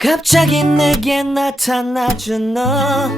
갑자기 내게 나타나준 너.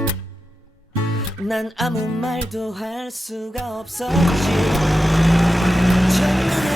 난 아무 말도 할 수가 없었지. 첫눈에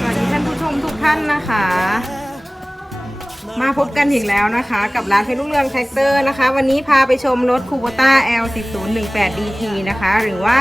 สวัสดีท่านผู้ชมทุกท่านนะคะ มาพบกันอีกแล้วนะคะ กับร้านเพชรรุ่งเรืองแท็กเตอร์นะคะ วันนี้พาไปชมรถคูโบต้า L1018 DT นะคะ หรือว่า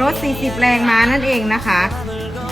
รถ 40 แรงม้านั่นเองนะคะ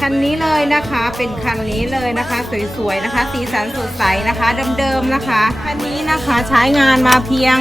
คันนี้เลยนะคะเป็นคันนี้เลยนะคะ สวยๆนะคะ สีสันสดใสนะคะเดิมๆนะคะคันนี้นะคะใช้งานมาเพียง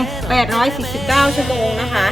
849 ชั่วโมงนะคะ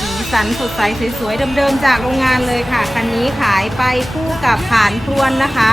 สีสันสดใสสวยๆเดิมๆจากโรงงานเลยค่ะคันนี้ขายไปคู่กับผานพรวนนะคะ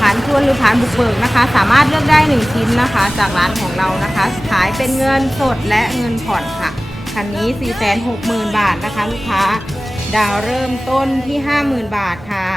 ผานพรวนหรือผานบุกเบิกนะคะ สามารถเลือกได้ 1 ชิ้นนะคะ จากร้านของเรานะคะ ขายเป็นเงินสดและเงินผ่อนค่ะคันนี้ 460,000 บาทนะคะ ลูกค้า ดาวเริ่มต้นที่ 50,000 บาทค่ะ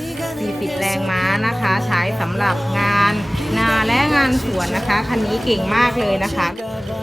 40แรงม้านะคะ ใช้สำหรับงานนาและงานสวนนะคะ คันนี้เก่งมากเลยนะคะ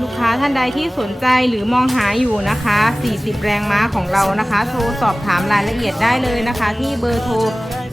ลูกค้าท่านใดที่สนใจหรือมองหาอยู่นะคะ 40 แรงม้าของเรานะคะ โทรสอบถามรายละเอียดได้เลยนะคะ ที่เบอร์โทร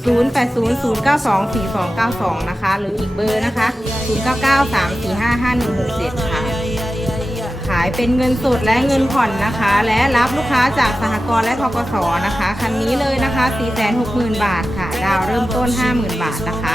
0800924292 นะคะ หรืออีกเบอร์นะคะ 0993455167 ค่ะายเป็นเงินสดและเงินผ่อนนะคะ และรับลูกค้าจากสหกรณ์และทกสนะคะ คันนี้เลยนะคะ 460,000 บาทค่ะ ดาวเริ่มต้น 50,000 บาทนะคะ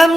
I'm